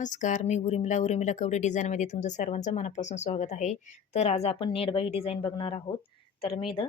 नमस्कार मी उर्मिला. उर्मिला कवडे डिझाईनमध्ये तुमचं सर्वांचं मनापासून स्वागत आहे. तर आज आपण नेटबाई डिझाईन बघणार आहोत. तर मी इथं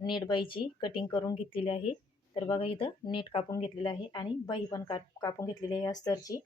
नेटबाईची कटिंग करून घेतलेली आहे. तर बघा इथं नेट कापून घेतलेलं आहे आणि बाई पण काप कापून घेतलेली आहे अस्तरची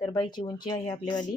तर बाईची उंची आहे आपल्यावाली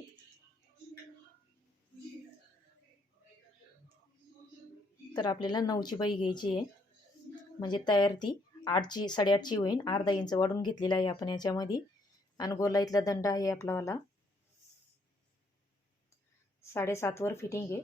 तर आपल्याला नऊची बाई घ्यायची आहे. म्हणजे तयार ती आठची साडेआठची होईल अर्धा इंच वाढून घेतलेला आहे आपण याच्यामध्ये. आणि गोलाईतला दंड आहे आपलावाला. साडेसातवर फिटिंग आहे.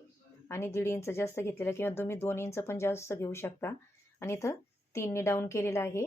आणि दीड इंच जास्त घेतलेलं किंवा तुम्ही दोन इंच पण जास्त घेऊ शकता. आणि इथं तीनने डाऊन केलेला आहे.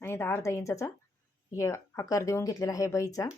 आणि इथं अर्धा इंचाचा हे आकार देऊन घेतलेला आहे बाईचा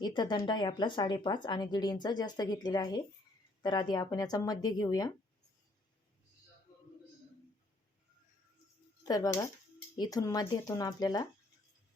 इथं दंड आहे आपला साडेपाच आणि दीड इंच जास्त घेतलेला आहे. तर आधी आपण याचा मध्य घेऊया. तर बघा इथून मध्यातून आपल्याला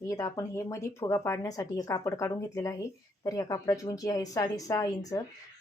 इथं आपण हे मध्ये फुगा पाडण्यासाठी हे कापड काढून घेतलेलं आहे. तर ह्या कापडाची उंची आहे साडेसहा इंच.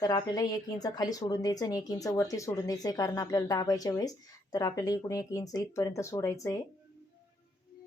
तर आपल्याला एक इंच खाली सोडून द्यायचं आणि एक इंच वरती सोडून द्यायचं आहे कारण आपल्याला दाबायच्या वेळेस. तर आपल्याला इकडून एक इंच इथपर्यंत सोडायचं आहे.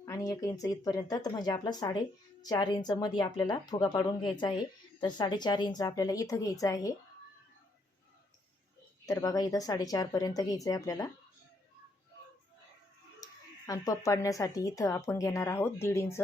आणि एक इंच इथपर्यंत तर म्हणजे आपला साडे चार इंचमध्ये आपल्याला फुगा पाडून घ्यायचा आहे. तर साडेचार इंच आपल्याला इथं घ्यायचं आहे. तर बघा इथं साडेचारपर्यंत घ्यायचं आहे आपल्याला. आणि पप पाडण्यासाठी इथं आपण घेणार आहोत दीड इंच.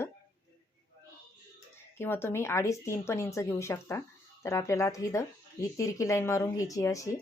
किंवा तुम्ही अडीच तीन पण इंच घेऊ शकता. तर आपल्याला आता इथं ही तिरकी लाईन मारून घ्यायची अशी.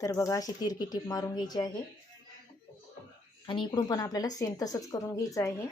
तर बघा अशी तिरकी टीप मारून घ्यायची आहे. आणि इकडून पण आपल्याला सेम तसंच करून घ्यायचं आहे.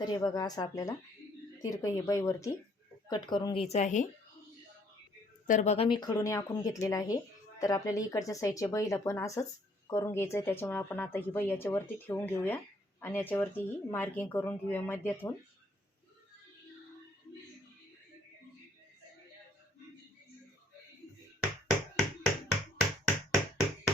तर हे बघा असं आपल्याला तिरकं हे बाईवरती कट करून घ्यायचं आहे. तर बघा मी खडूने आखून घेतलेलं आहे. तर आपल्याला इकडच्या साईडचे बैला पण असंच करून घ्यायचं आहे. त्याच्यामुळे आपण आता ही बाई याच्यावरती ठेवून घेऊया आणि याच्यावरती ही मार्किंग करून घेऊया मध्यातून.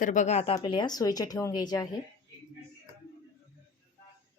तर बघा आता आपल्याला या सोयीच्या ठेवून घ्यायचे आहे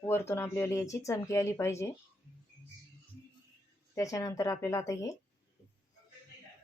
वरतून आपल्याला याची चमकी आली पाहिजे. त्याच्यानंतर आपल्याला आता हे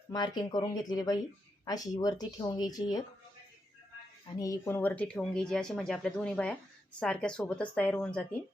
मार्किंग करून घेतलेली बाई अशी वरती ठेवून घ्यायची एक. आणि इकून वरती ठेवून घ्यायची अशी म्हणजे आपल्या दोन्ही बाया सारख्या सोबतच तयार होऊन जातील.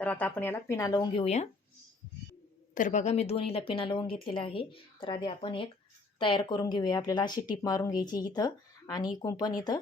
तर आता आपण याला पिना लावून घेऊया. तर बघा मी दोन्हीला पिना लावून घेतलेला आहे. तर आधी आपण एक तयार करून घेऊया. आपल्याला अशी टीप मारून घ्यायची इथं. आणि कुंपण इथं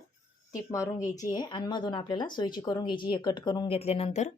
टीप मारून घ्यायची आहे. आणि मधून आपल्याला सोयीची करून घ्यायची आहे. कट करून घेतल्यानंतर.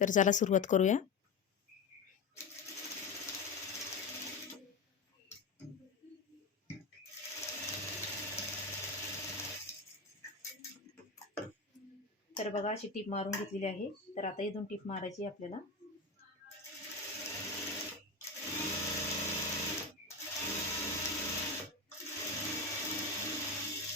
तर चला सुरुवात करूया. तर बघा अशी टीप मारून घेतलेली आहे. तर आता इथून टीप मारायची आहे आपल्याला.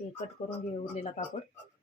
ते कट करून घेऊ उरलेला कापड.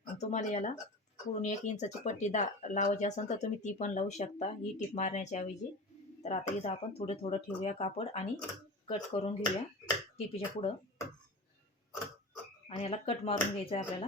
आणि तुम्हाला याला पूर्ण एक इंचाची पट्टी दा लावायची असेल तर तुम्ही ती पण लावू शकता ही टीप मारण्याच्या ऐवजी. तर आता इथं आपण थोडं थोडं ठेवूया कापड आणि कट करून घेऊया टिपीच्या पुढं. आणि याला कट मारून घ्यायचं आहे आपल्याला.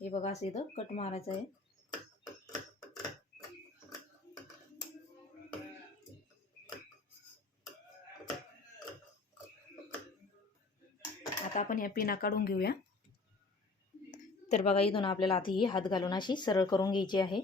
हे बघा असं इथं कट मारायचं आहे. आता आपण या पिना काढून घेऊया. तर बघा इथून आपल्याला आता ही हात घालून अशी सरळ करून घ्यायची आहे.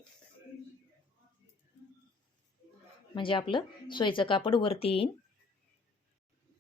म्हणजे आपलं सोयीचं कापड वरती येईल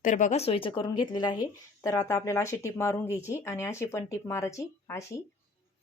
तर बघा सोयीचं करून घेतलेलं आहे. तर आता आपल्याला अशी टीप मारून घ्यायची आणि अशी पण टीप मारायची. अशी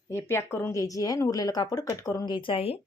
हे पॅक करून घ्यायची आहे आणि उरलेलं कापड कट करून घ्यायचं आहे.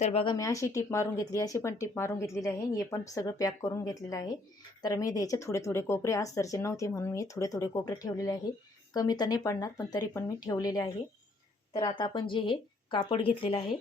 तर बघा मी अशी टीप मारून घेतली अशी पण टीप मारून घेतलेली आहे. हे पण सगळं पॅक करून घेतलेलं आहे. तर मी द्यायचे थोडे थोडे कोपरे अस्तरचे नव्हते म्हणून मी थोडे थोडे कोपरे ठेवलेले आहे. कमी तर नाही पडणार पण तरी पण मी ठेवलेले आहे. तर आता आपण जे हे कापड घेतलेलं आहे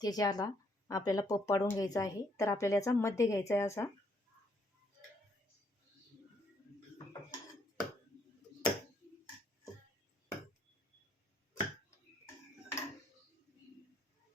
त्याच्याला आपल्याला पप पाडून घ्यायचा आहे. तर आपल्याला याचा मध्य घ्यायचा आहे असा.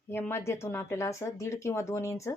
हे मध्यातून आपल्याला असं दीड किंवा दोन इंच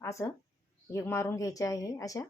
असं एक मारून घ्यायचे आहे. अशा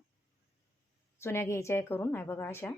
चुन्या घ्यायच्या आहे करून. आहे बघा अशा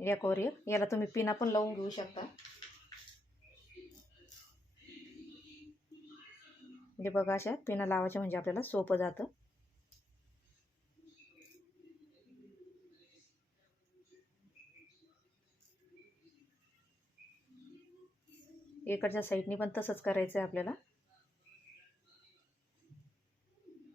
याकोर एक. याला तुम्ही पिना पण लावून घेऊ शकता. म्हणजे बघा अशा पिना लावायच्या म्हणजे आपल्याला सोपं जातं. इकडच्या साईडनी पण तसंच करायचं आहे आपल्याला.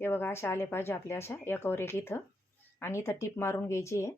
हे बघा अशा आले पाहिजे आपल्या अशा एकावर एक इथं. आणि इथं टीप मारून घ्यायची आहे.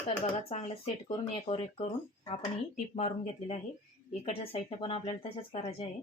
तर बघा चांगलं सेट करून एकावर एक करून आपण ही टीप मारून घेतलेली आहे. इकडच्या साईडनं पण आपल्याला तसेच करायचे आहे.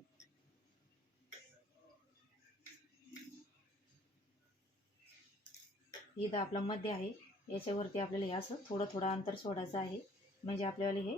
इथं आपला मध्य आहे. याच्यावरती आपल्याला हे असं थोडं थोडं अंतर सोडायचं आहे. म्हणजे आपल्याला हे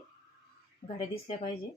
घड्या दिसल्या पाहिजे.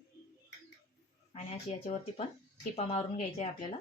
आणि अशी याच्यावरती पण टिपा मारून घ्यायच्या आहे आपल्याला.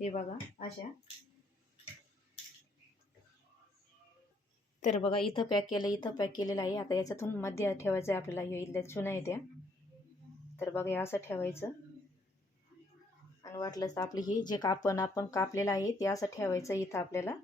हे बघा अशा तर बघा इथं पॅक केलं इथं पॅक केलेलं आहे. आता याच्यातून मध्ये ठेवायचं आहे आपल्याला. हे इथल्या चुना येत्या तर बघा हे असं ठेवायचं. आणि वाटलंच तर आपली ही जे कापण आपण कापलेलं आहे ते असं ठेवायचं इथं आपल्याला.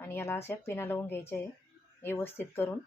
आणि याला अशा पिना लावून घ्यायच्या आहे व्यवस्थित करून.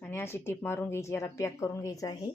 आणि अशी टीप मारून घ्यायची याला पॅक करून घ्यायचं आहे.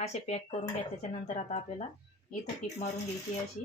असे पॅक करून घ्या त्याच्यानंतर आता आपल्याला इथं टीप मारून घ्यायची अशी.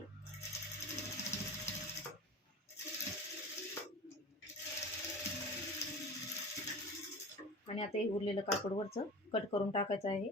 आणि आता हे उरलेलं कापडवरचं कट करून टाकायचं आहे.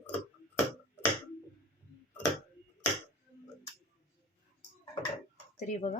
तरी बघा.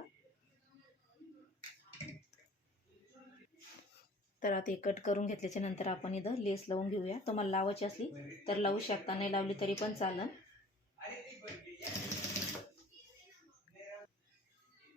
तर आता कट करून घेतल्याच्या नंतर आपण इथं लेस लावून घेऊया. तुम्हाला लावायची असली तर लावू शकता नाही लावली तरी पण चालेल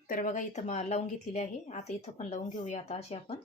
तर बघा इथं मा लावून घेतलेली आहे. आता इथं पण लावून घेऊया आता अशी आपण.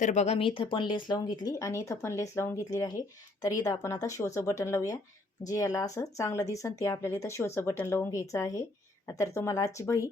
तर बघा मी इथं पण लेस लावून घेतली आणि इथं पण लेस लावून घेतलेली आहे. तर इथं आपण आता शोचं बटन लावूया. जे याला असं चांगलं दिसन ते आपल्याला इथं शोचं बटन लावून घ्यायचं आहे. तर तुम्हाला आजची बही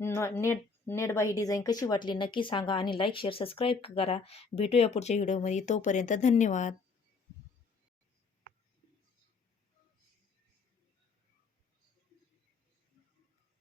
न नेट नेटबाई डिझाईन कशी वाटली नक्की सांगा आणि लाईक शेअर सबस्क्राईब करा. भेटूया पुढच्या व्हिडिओमध्ये तोपर्यंत धन्यवाद.